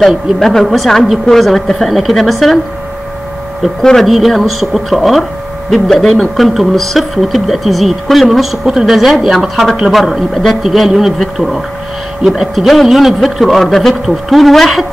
طيب يبقى مثلا عندي كورة زي ما اتفقنا كده مثلا. الكورة دي ليها نص قطر R بيبدأ دايما قيمته من الصفر وتبدأ تزيد. كل ما نص القطر ده زاد يعني بتحرك لبره يبقى ده اتجاه ال unit vector R. يبقى اتجاه ال unit vector R ده vector طول واحد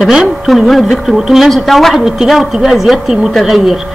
تمام؟ طول ال unit vector وطول اللمس بتاعه واحد واتجاهه اتجاه زيادة المتغير.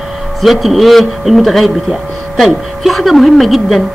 زيادة الايه؟ المتغير بتاعي. طيب في حاجة مهمة جدا.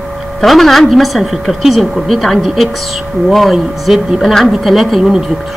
طالما أنا عندي مثلا في ال Cartesian coordinate عندي X Y Z يبقى أنا عندي 3 unit vector.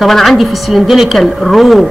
طب أنا عندي في ال cylindrical rho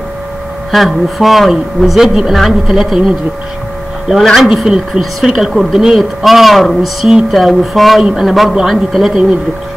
ها و phi و Z يبقى أنا عندي 3 unit vector لو أنا عندي في في ال spherical coordinate R و theta و phi يبقى أنا برضو عندي 3 unit vector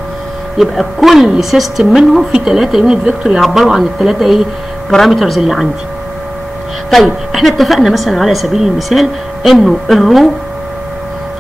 يبقى كل system منهم في 3 unit vector يعبروا عن الثلاثه إيه parameters اللي عندي. طيب إحنا اتفقنا مثلا على سبيل المثال إنه ال rho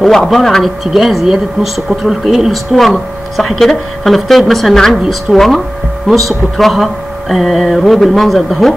هو عبارة عن اتجاه زيادة نص قطر إيه الاسطوانة صح كده؟ فنفترض مثلا إن عندي اسطوانة نص قطرها آه rho بالمنظر ده أهو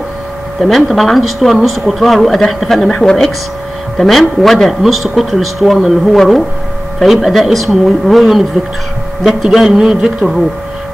تمام؟ طبعا عندي اسطوانة نص قطرها rho ده اتفقنا محور X تمام؟ وده نص قطر الاسطوانة اللي هو rho فيبقى ده اسمه rho unit vector ده اتجاه ال unit vector rho.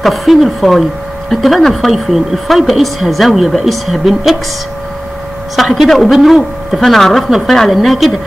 طب فين ال phi؟ اتفقنا ال phi فين؟ ال phi بقيسها زاوية بقيسها بين X صح كده؟ وبين rho. اتفقنا عرفنا ال phi على إنها كده.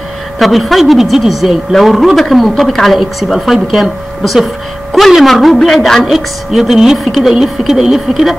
طب ال phi دي بتزيد إزاي؟ لو ال rho ده كان منطبق على X يبقى ال phi بكام؟ بصفر. كل ما ال rho بعد عن X يفضل يلف كده يلف كده يلف كده.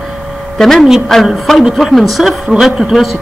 تمام؟ يبقى ال phi بتروح من صفر لغاية 360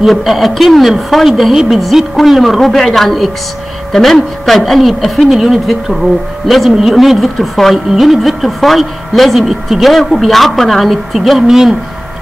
يبقى أكن ال phi ده اهي بتزيد كل ما ال rho بعد عن ال X تمام؟ طيب قال لي يبقى فين ال unit vector rho؟ لازم ال unit vector phi ال unit vector phi لازم اتجاهه بيعبر عن اتجاه مين؟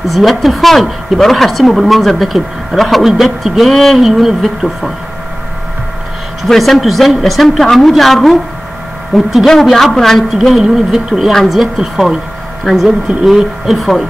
زيادة ال phi يبقى أروح أرسمه بالمنظر ده كده. أروح أقول ده اتجاه ال unit vector phi شوفوا رسمته إزاي؟ رسمته عمودي على ال rho واتجاهه بيعبر عن اتجاه ال unit vector إيه؟ عن زيادة ال phi عن زيادة الايه ال phi.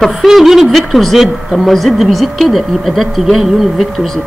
طب فين ال unit vector Z؟ طب ما ال Z بيزيد كده يبقى ده اتجاه ال unit vector Z.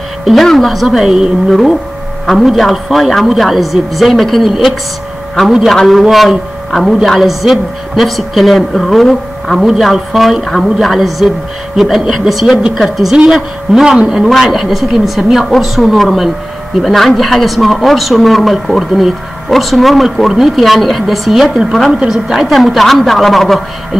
اللي أنا ملاحظاه بقى إيه؟ إن rho عمودي على ال phi عمودي على ال Z. زي ما كان ال X عمودي على ال Y عمودي على ال Z. نفس الكلام ال rho عمودي على ال phi عمودي على ال Z. يبقى الإحداثيات دي الكارتيزيه نوع من أنواع الإحداثيات اللي بنسميها orthonormal. يبقى أنا عندي حاجة اسمها orthonormal coordinate orthonormal coordinate يعني إحداثيات ال parameters بتاعتها متعامدة على بعضها. ال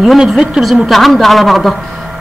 unit vectors متعامدة على بعضها.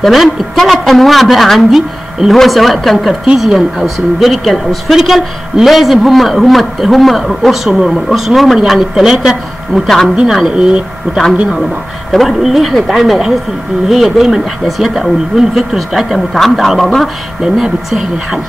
تمام؟ الثلاث أنواع بقى عندي اللي هو سواء كان Cartesian أو cylindrical أو spherical لازم هم هم هم orthonormal orthonormal يعني الثلاثه متعامدين على إيه؟ متعامدين على بعض. طب واحد يقول ليه إحنا نتعامل مع الأحداث اللي هي دايما إحداثياتها أو ال unit vectors بتاعتها متعامدة على بعضها لأنها بتسهل الحل.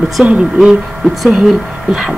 بتسهل الايه؟ بتسهل الحل.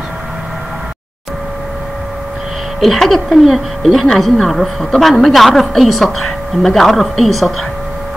الحاجة التانية اللي إحنا عايزين نعرفها طبعا لما أجي أعرف أي سطح لما أجي أعرف أي سطح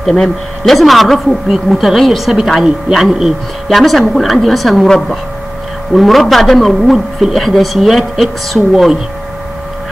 تمام؟ لازم أعرفه بمتغير ثابت عليه. يعني إيه؟ يعني مثلا يكون عندي مثلا مربع والمربع ده موجود في الإحداثيات X و Y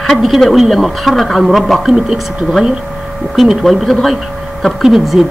حد كده يقول لي لما أتحرك على المربع قيمة X بتتغير وقيمة Y بتتغير. طب قيمة Z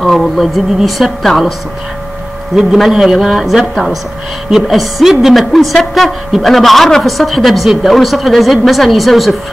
آه والله Z دي ثابتة على السطح. Z مالها يا جماعة ثابتة على السطح يبقى ال Z ما تكون ثابتة يبقى أنا بعرف السطح ده ب Z. أقول السطح ده Z مثلا يساوي صفر.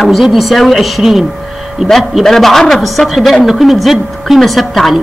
أو Z يساوي 20 يبقى يبقى أنا بعرف السطح ده ان قيمة Z قيمة ثابتة عليه.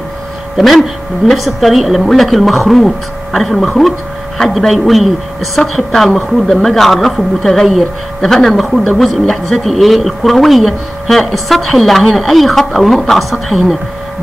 تمام؟ بنفس الطريقة لما أقول لك المخروط. عارف المخروط؟ حد بقى يقول لي السطح بتاع المخروط ده لما أجي أعرفه بمتغير. اتفقنا المخروط ده جزء من الإحداثيات الايه؟ الكروية. ها السطح اللي هنا أي خط أو نقطة على السطح هنا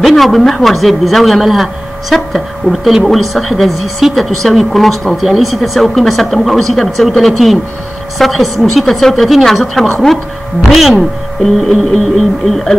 بينها وبين محور Z زاوية مالها ثابته وبالتالي بقول السطح ده سيتا تساوي constant. يعني إيه سيتا تساوي قيمة ثابته ممكن أقول سيتا بتساوي 30 السطح اسمه سيتا تساوي 30 يعني سطح مخروط بين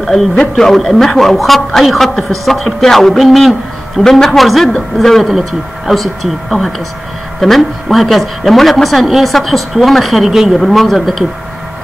ال vector أو المحور أو خط أي خط في السطح بتاعه وبين مين؟ وبين محور Z زاوية 30 أو 60 أو هكذا. تمام؟ وهكذا. لما أقول لك مثلا إيه سطح اسطوانة خارجية بالمنظر ده كده.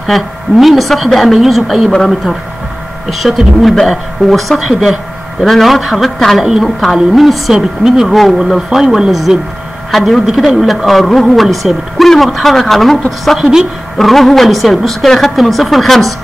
ها؟ مين السطح ده أميزه بأي parameter؟ الشاطر يقول بقى هو السطح ده تمام لو أنا اتحركت على أي نقطة عليه مين الثابت؟ مين ال rho ولا ال phi ولا ال Z؟ حد يرد كده يقول لك آه ال rho هو اللي ثابت. كل ما بتحرك على نقطة السطح دي ال rho هو اللي ثابت. بص كده خدت من صفر لخمسة.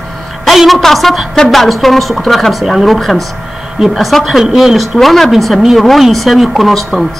أي نقطة على السطح تتبع الأسطوانة نص قطرها خمسة يعني rho بخمسة. يبقى سطح الايه الأسطوانة بنسميه rho يساوي constant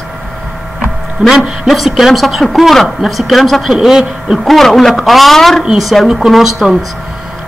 تمام؟ نفس الكلام سطح الكورة. نفس الكلام سطح الايه الكورة. أقول لك R يساوي constant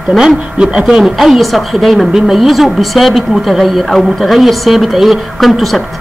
تمام؟ يبقى تاني أي سطح دايما بنميزه بثابت متغير أو متغير ثابت إيه؟ قيمته ثابتة.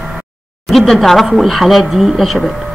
جدا تعرفوا الحالات دي يا شباب.